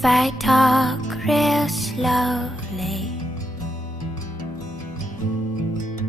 if I talk real slowly,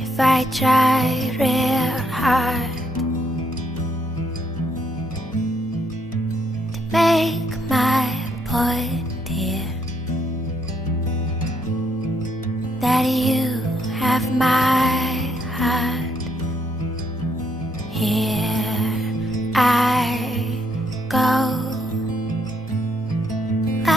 if I try real hard to make my point here that you have my heart here. I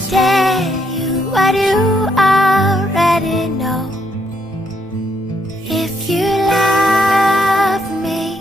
I'll tell you what you already know. If you love me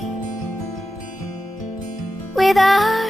with all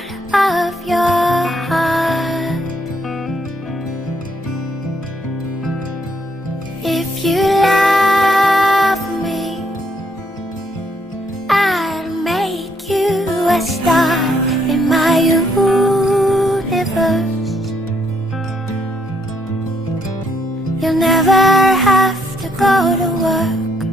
You'll never have to go to work.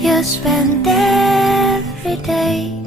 You'll spend every day